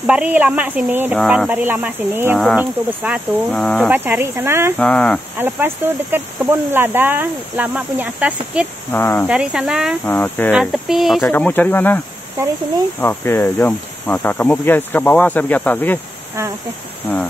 bari lama sini, depan Ah. bari lama sini, yang Ah. kuning tuh besar tuh. Ah. Coba cari sana. Ah, Ah, lepas tuh dekat kebun lada, lama punya atas sedikit. ah. Cari sana. Ah, Oke. Ah, tepi Oke, sungai. kamu cari mana? Cari sini. Oke, jom. Maka kamu pergi ke bawah, saya pergi atas, pergi. Ah, oke. Ah.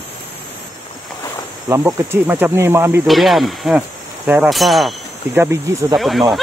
Lombok kecil macam ni mau ambil durian. Eh, saya rasa tiga biji sudah penuh.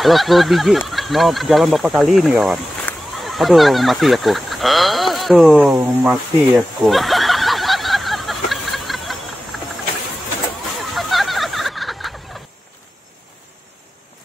Kalau 10 biji mau jalan berapa kali ni kawan? Aduh, mati aku. Tuh, mati aku.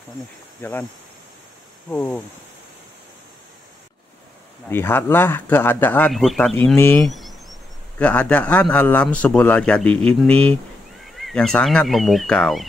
Mana jalan? Oh. Lihatlah keadaan hutan ini, keadaan alam sebola jadi ini yang sangat memukau.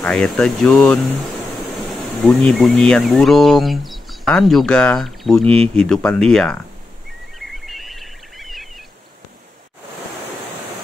Air terjun, bunyi-bunyian burung, dan juga bunyi hidupan liar.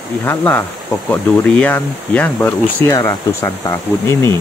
Lihatlah pokok durian yang berusia ratusan tahun ini.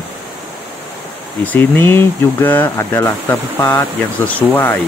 Di sini juga adalah tempat yang sesuai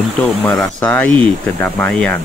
untuk merasai kedamaian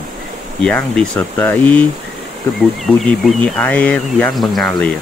yang disertai bunyi-bunyi air yang mengalir.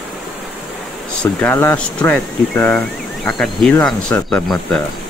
Segala stres kita akan hilang serta-merta.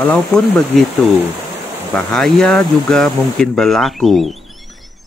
Walaupun begitu, bahaya juga mungkin berlaku.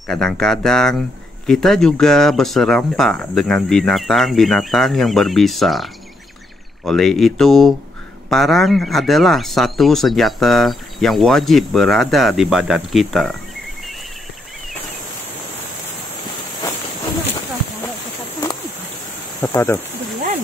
Kadang-kadang kita juga berserempak dengan binatang-binatang yang berbisa. Oleh itu, parang adalah satu senjata yang wajib berada di badan kita. Apa tu? Durian.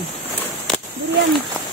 Durian.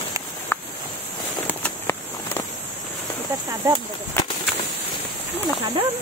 Sadam gitu. Mana sadam?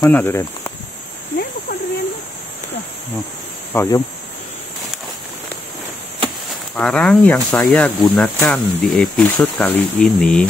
Mana durian? Ini bukan durian tuh. Oh, jom. Parang yang saya gunakan di episode kali ini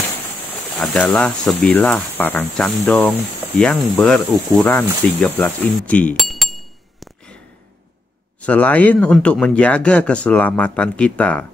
adalah sebilah parang candong yang berukuran 13 inci. Selain untuk menjaga keselamatan kita,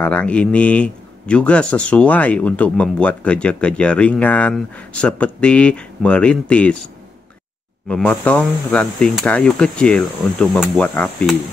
parang ini juga sesuai untuk membuat kerja-kerja ringan seperti merintis, memotong ranting kayu kecil untuk membuat api.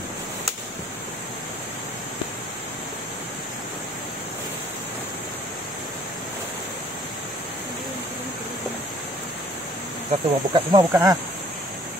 Satu buka, semua buka ha.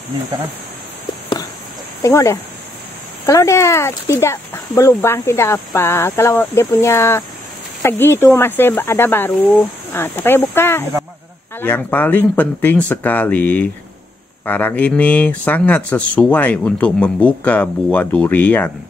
Ini buka ha. Tengok deh. Kalau dia tidak berlubang, tidak apa. Kalau dia punya segi itu masih ada baru. Ah, tapi buka. Yang paling penting sekali, parang ini sangat sesuai untuk membuka buah durian.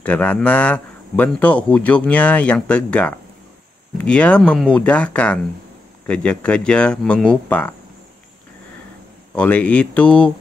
Kerana bentuk hujungnya yang tegak. Ia memudahkan kerja-kerja mengupak. Oleh itu,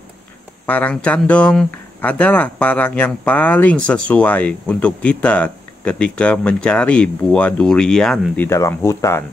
parang candong adalah parang yang paling sesuai untuk kita ketika mencari buah durian di dalam hutan.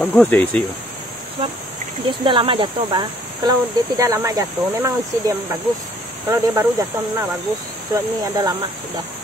Bagus deh isi. Sebab dia sudah lama jatuh, bah. Kalau dia tidak lama jatuh, memang isi dia bagus. Kalau dia baru jatuh, memang bagus. Sebab ini ada lama sudah.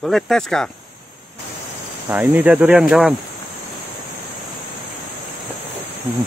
Boleh tes kah? Nah ini dia durian kawan. Hmm.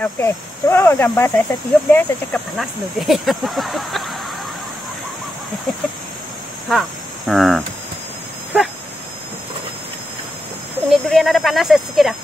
Oke, coba gambar saya, saya tiup deh, saya cakap panas dulu deh. Ha. Hmm. Ini durian ada panas sedikit dah.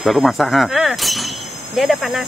Baru masak ha. Ha. Dia ada panas.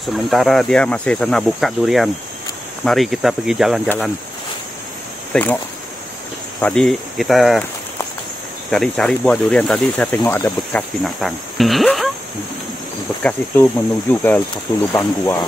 Sementara dia masih sana buka durian. Mari kita pergi jalan-jalan. Tengok. Tadi kita cari-cari buah durian tadi saya tengok ada bekas binatang. Bekas itu menuju ke satu lubang gua.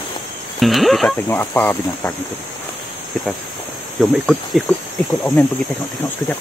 Kita tengok apa binatang itu. Kita jom ikut ikut ikut Omen pergi tengok-tengok sekejap.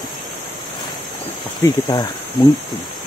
Pasti kita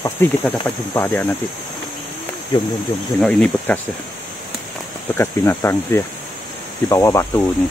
pasti kita dapat jumpa dia nanti. Jom jom jom tengok ini bekas ya bekas binatang dia di bawah batu ni.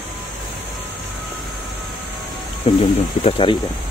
Jom, jom, jom. Kita cari dia.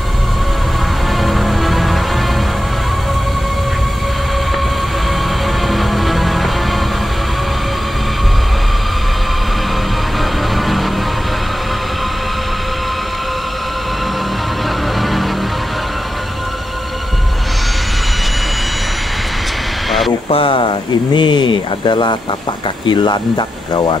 Rupa ini adalah tapak kaki landak kawan.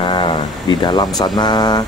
Ha, di dalam sana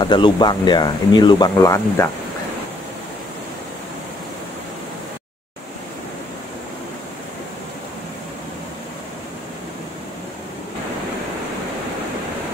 ada lubang dia. Ini lubang landak.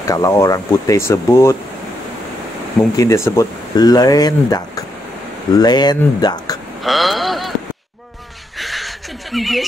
Kalau orang putih sebut mungkin dia sebut lendak. Lendak. Oke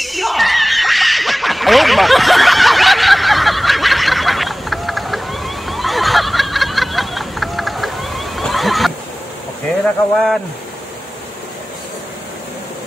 lah kawan.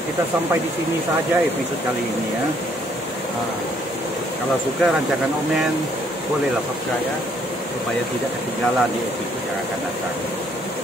Kita sampai di sini saja episode kali ini ya. Ah, kalau suka rancangan Omen, bolehlah subscribe ya. Supaya tidak ketinggalan di episode yang akan datang.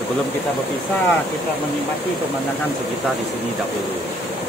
Sebelum kita berpisah, kita menikmati pemandangan sekitar di sini dahulu.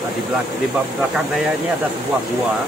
Nah, di, belakang, di belakang saya ini ada sebuah gua.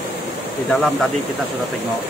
Di dalam tadi kita sudah tengok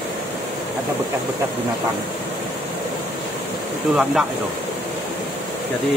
ada bekas-bekas binatang. Itu landak itu. Jadi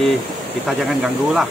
kita jangan ganggu lah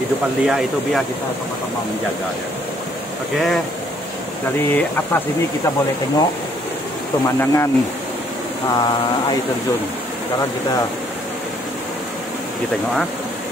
hidupan dia itu biar kita sama-sama menjaga ya. Oke. Dari atas ini kita boleh tengok pemandangan uh, air terjun. Sekarang kita kita tengok ah.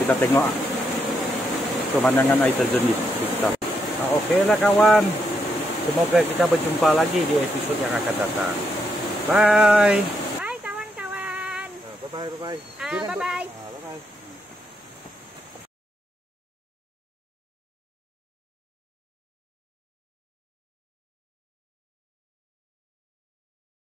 Kita tengok ah. pemandangan air terjun di sekitar. Nah, Oke lah kawan. Semoga kita berjumpa lagi di episode yang akan datang. Bye. Bye kawan-kawan. Bye bye bye bye. Ah, bye-bye. bye bye.